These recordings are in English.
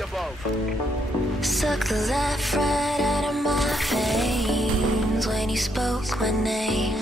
above. Suck the life right out of my veins when you spoke my name.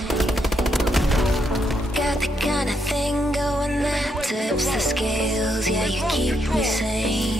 Got the kind of thing going that tips the scales, yeah, you keep me sane.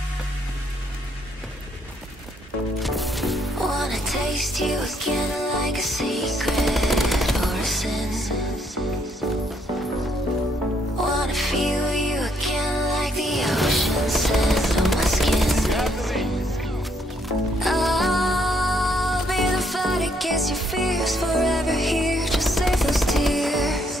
your fears forever here. Just save those tears.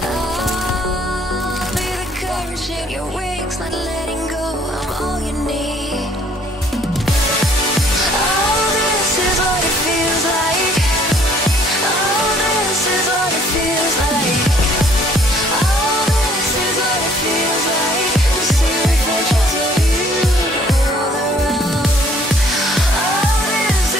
I'll be the courage in your.